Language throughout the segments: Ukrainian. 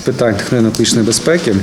з питань техногенної безпеки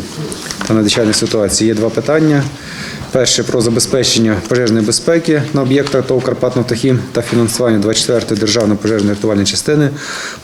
та надзвичайних ситуацій є два питання. Перше про забезпечення пожежної безпеки на об'єктах ТОВ «Карпатнафтохім» та фінансування 24-ї державної пожежної рятувальної частини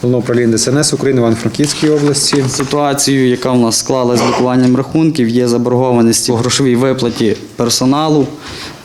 Головного управління ДСНС України в Івано-Франківській області. Ситуацію, яка в нас склалась з блокуванням рахунків, є заборгованість по грошовій виплаті персоналу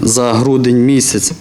за грудень місяць.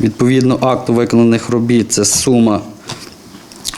Відповідно акту виконаних робіт це сума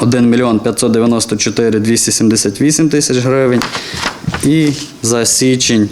1 мільйон 594 278 тисяч гривень. І за січень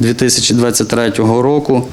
2023 року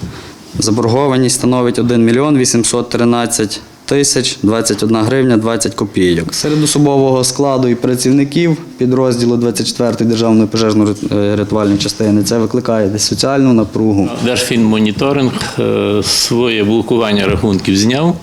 заборгованість становить 1 мільйон 813 тисяч 21 гривня 20 копійок. Серед особового складу і працівників підрозділу 24-ї державної пожежно-рятувальної частини це викликає десь соціальну напругу. Держфінмоніторинг е, своє блокування рахунків зняв,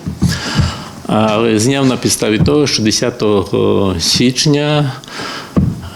але зняв на підставі того, що 10 січня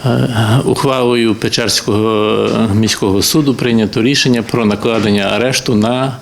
е, ухвалою Печерського міського суду прийнято рішення про накладення арешту на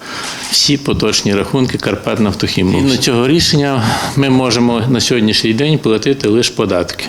всі поточні рахунки Карпатнафтохіму. Згідно цього рішення ми можемо на сьогоднішній день платити лише податки.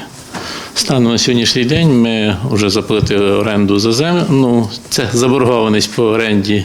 Станом на сьогоднішній день ми вже заплатили оренду за землю. Ну, це заборгованість по оренді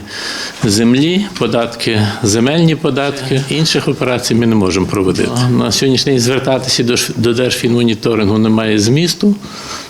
землі, податки, земельні податки. Інших операцій ми не можемо проводити. На сьогоднішній день звертатися до, до Держфінмоніторингу немає змісту.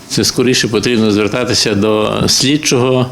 Це скоріше потрібно звертатися до слідчого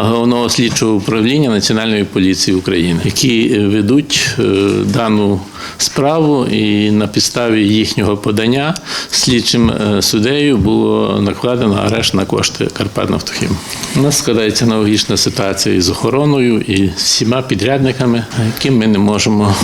головного слідчого управління Національної поліції України, які ведуть е, дану справу, і на підставі їхнього подання слідчим е, суддею було накладено арешт на кошти Карпатнафтохім. У нас складається аналогічна ситуація із охороною і всіма підрядниками, яким ми не можемо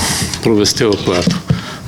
провести оплату.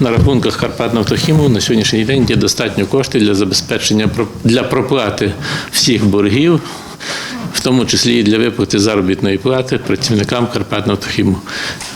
На рахунках Карпатнафтохіму на сьогоднішній день є достатньо коштів для забезпечення для проплати всіх боргів, в тому числі і для виплати заробітної плати працівникам карпатного тахіму,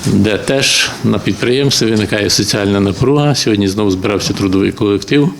де теж на підприємстві виникає соціальна напруга. Сьогодні знову збирався трудовий колектив,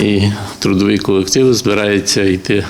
і трудовий колектив збирається йти.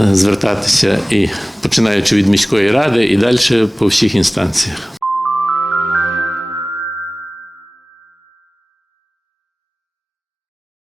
е, Звертатися і починаючи від міської ради і далі по всіх інстанціях.